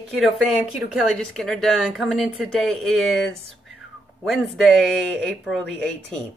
Hey Keto fam, Keto Kelly just getting her done. Coming in today is Wednesday, April the 18th.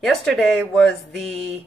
Yesterday was the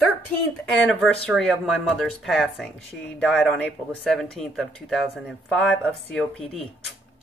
13th anniversary of my mother's passing. She died on April the 17th of 2005 of COPD.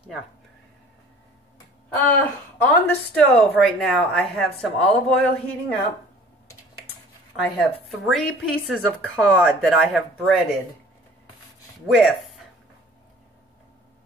Yeah. Uh, on the stove right now, I have some olive oil heating up. I have three pieces of cod that I have breaded with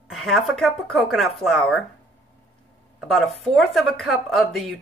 half a cup of coconut flour, about a fourth of a cup of the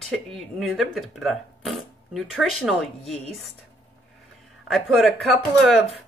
nutritional yeast. I put a couple of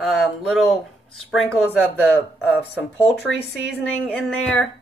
um, little sprinkles of the of some poultry seasoning in there.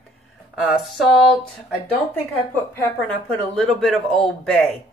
Uh, salt. I don't think I put pepper, and I put a little bit of Old Bay.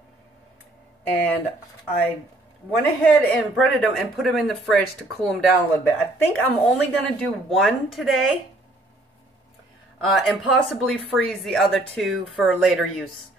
And I went ahead and breaded them and put them in the fridge to cool them down a little bit. I think I'm only going to do one today uh, and possibly freeze the other two for later use.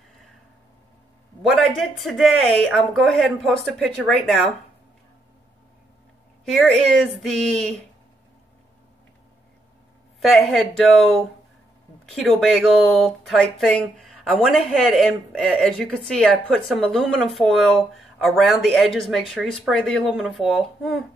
What I did today, I'll go ahead and post a picture right now. Here is the fathead dough keto bagel type thing. I went ahead and, as you can see, I put some aluminum foil around the edges. Make sure you spray the aluminum foil. Hmm.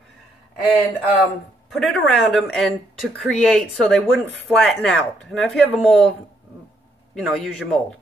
And um, put it around them and to create so they wouldn't flatten out. Now, if you have a mold, you know, use your mold.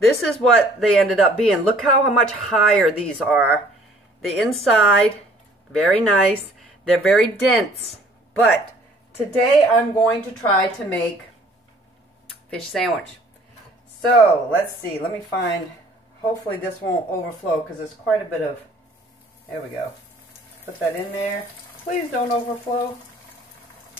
This is what they ended up being. Look how much higher these are. The inside, very nice. They're very dense. But today I'm going to try to make fish sandwich. So, let's see. Let me find, hopefully this won't overflow because there's quite a bit of, there we go. Put that in there. Please don't overflow.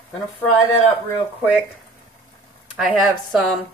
I'm going to fry that up real quick. I have some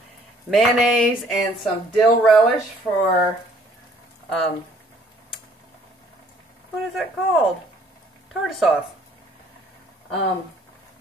mayonnaise and some dill relish for, um, what is that called? Tartar sauce. Um,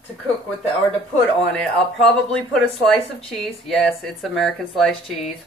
to cook with the, or to put on it. I'll probably put a slice of cheese. Yes, it's American sliced cheese.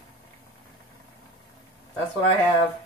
That's what I have.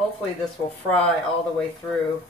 Hopefully this will fry all the way through.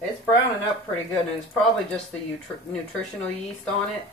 It's browning up pretty good, and it's probably just the nutritional yeast on it.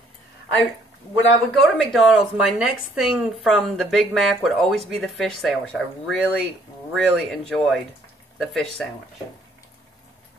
I when I would go to McDonald's, my next thing from the Big Mac would always be the fish sandwich. I really, really enjoyed the fish sandwich.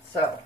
So,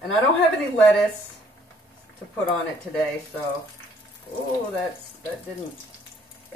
and I don't have any lettuce to put on it today, so, oh, that's, that didn't,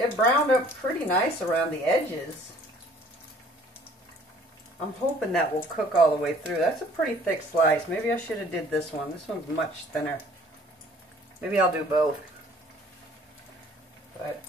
it browned up pretty nice around the edges. I'm hoping that will cook all the way through. That's a pretty thick slice. Maybe I should have did this one. This one's much thinner. Maybe I'll do both. But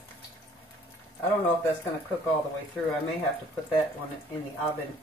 I don't know if that's going to cook all the way through. I may have to put that one in the oven.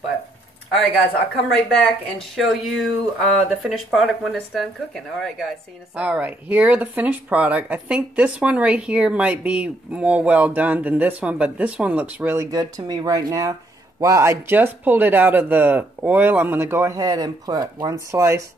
But, alright guys, I'll come right back and show you uh, the finished product when it's done cooking. Alright guys, see you in a second. Alright, here are the finished product. I think this one right here might be more well done than this one, but this one looks really good to me right now. While I just pulled it out of the oil, I'm going to go ahead and put one slice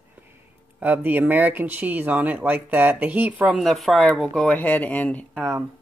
of the American cheese on it like that. The heat from the fryer will go ahead and um,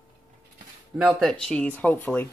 melt that cheese, hopefully.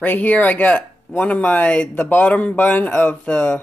Right here I got one of my, the bottom bun of the,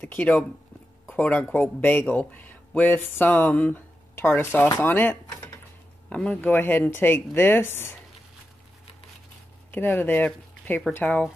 the keto quote-unquote bagel with some tartar sauce on it. I'm going to go ahead and take this. Get out of there, paper towel.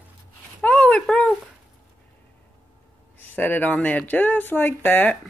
Oh, it broke. Set it on there just like that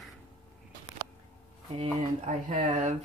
and I have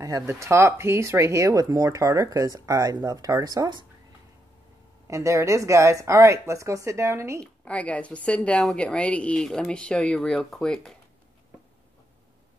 I have the top piece right here with more tartar because I love tartar sauce. And there it is, guys. All right, let's go sit down and eat. All right, guys, we're sitting down. We're getting ready to eat. Let me show you real quick.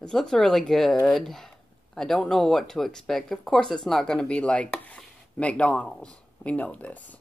This looks really good. I don't know what to expect. Of course, it's not going to be like McDonald's. We know this.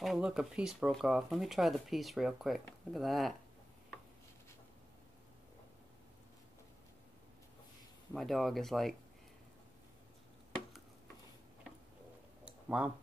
Oh, look, a piece broke off. Let me try the piece real quick. Look at that. My dog is like, wow.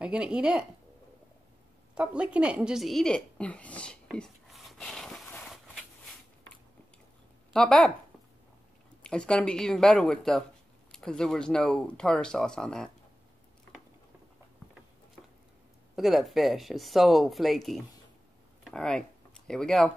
Are you going to eat it? Stop licking it and just eat it. Not bad. It's going to be even better with the, because there was no tartar sauce on that. Look at that fish. It's so flaky. All right, here we go.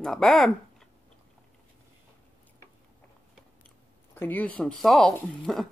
Not bad. Could use some salt.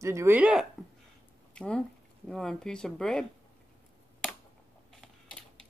Did you eat it? Hmm? You want a piece of bread?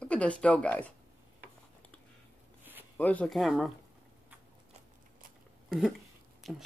Look at this dough, guys. Where's the camera?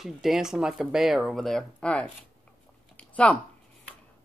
She's dancing like a bear over there. Alright. So,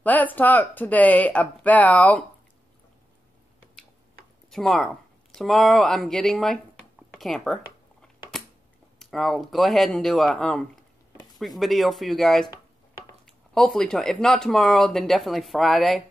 let's talk today about tomorrow. Tomorrow I'm getting my camper. I'll go ahead and do a um quick video for you guys. Hopefully, to, if not tomorrow, then definitely Friday.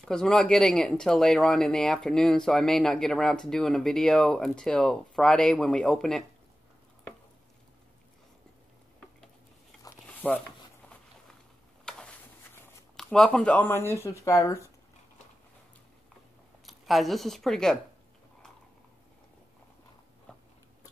Because we're not getting it until later on in the afternoon, so I may not get around to doing a video until Friday when we open it. But, welcome to all my new subscribers. Guys, this is pretty good.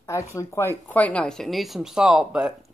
Actually, quite quite nice. It needs some salt, but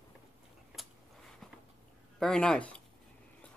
very nice.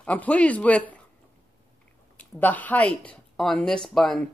I'm pleased with the height on this bun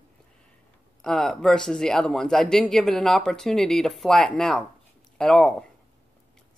uh, versus the other ones. I didn't give it an opportunity to flatten out at all.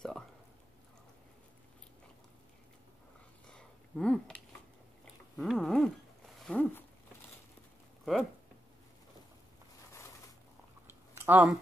So, mmm, mmm, mmm, good. Um,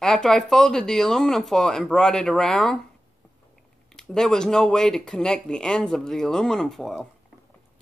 after I folded the aluminum foil and brought it around, there was no way to connect the ends of the aluminum foil.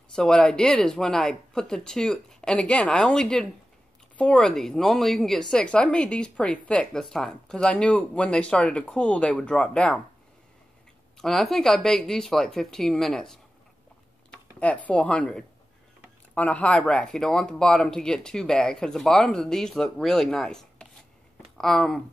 So what I did is when I put the two, and again, I only did four of these. Normally you can get six. I made these pretty thick this time because I knew when they started to cool, they would drop down. And I think I baked these for like 15 minutes at 400 on a high rack. You don't want the bottom to get too bad because the bottoms of these look really nice. Um,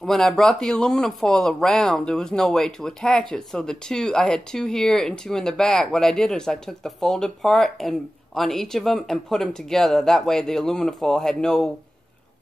when I brought the aluminum foil around, there was no way to attach it. So the two, I had two here and two in the back. What I did is I took the folded part and on each of them and put them together. That way the aluminum foil had no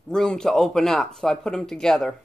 room to open up. So I put them together.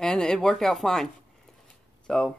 And it worked out fine. So,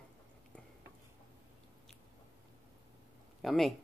yummy.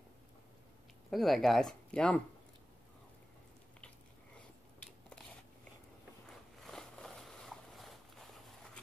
Look at that, guys. Yum.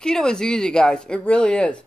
Keto is easy, guys. It really is.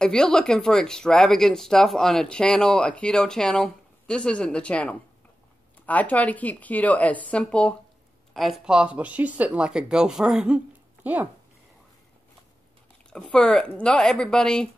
If you're looking for extravagant stuff on a channel, a keto channel, this isn't the channel. I try to keep keto as simple as possible. She's sitting like a gopher. yeah. For not everybody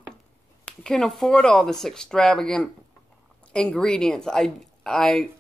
can afford all this extravagant ingredients. I I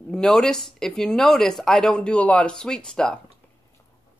notice if you notice I don't do a lot of sweet stuff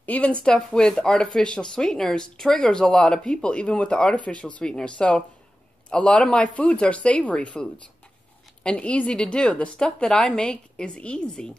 even stuff with artificial sweeteners triggers a lot of people, even with the artificial sweeteners. So a lot of my foods are savory foods and easy to do. The stuff that I make is easy.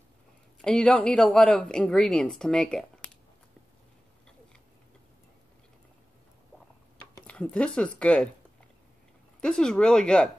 And you don't need a lot of ingredients to make it. This is good. This is really good.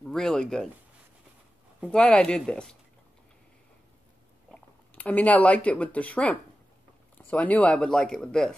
Really good. I'm glad I did this. I mean, I liked it with the shrimp, so I knew I would like it with this.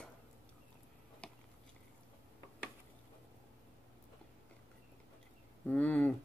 Mmm.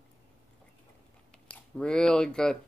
Really good.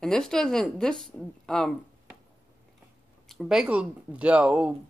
And this doesn't, this um, bagel dough,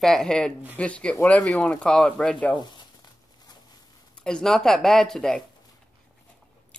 fathead, biscuit, whatever you want to call it, bread dough, is not that bad today.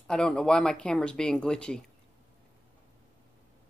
I don't know why my camera's being glitchy.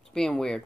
It's being weird.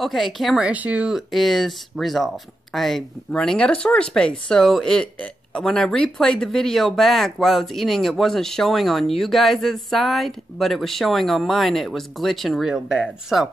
Okay, camera issue is resolved. I'm running out of storage space. So it when I replayed the video back while I was eating, it wasn't showing on you guys' side, but it was showing on mine. It was glitching real bad. So,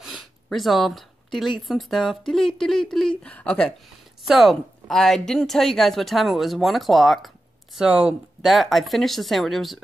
resolved. Delete some stuff. Delete, delete, delete. Okay, so I didn't tell you guys what time it was. 1 o'clock. So that I finished the sandwich. It was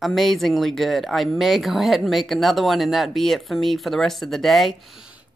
amazingly good. I may go ahead and make another one, and that'd be it for me for the rest of the day.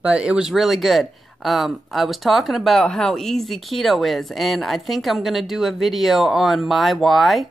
But it was really good. Um, I was talking about how easy keto is, and I think I'm going to do a video on my why,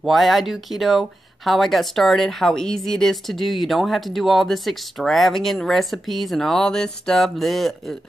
why I do keto, how I got started, how easy it is to do. You don't have to do all this extravagant recipes and all this stuff. Blech.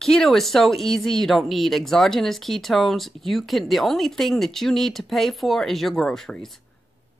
Keto is so easy. You don't need exogenous ketones. You can the only thing that you need to pay for is your groceries.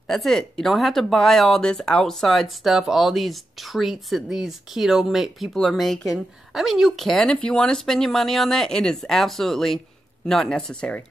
That's it. You don't have to buy all this outside stuff, all these treats that these keto people are making. I mean, you can if you want to spend your money on that. It is absolutely not necessary.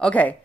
Okay.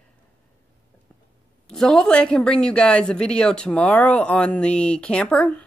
So hopefully I can bring you guys a video tomorrow on the camper.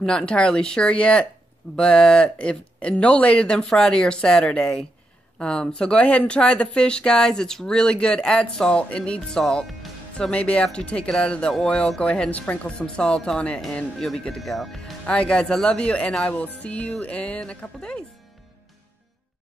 I'm not entirely sure yet, but if no later than Friday or Saturday. Um, so go ahead and try the fish, guys. It's really good. Add salt. It needs salt. So maybe after you take it out of the oil, go ahead and sprinkle some salt on it and you'll be good to go. All right, guys, I love you and I will see you in a couple days.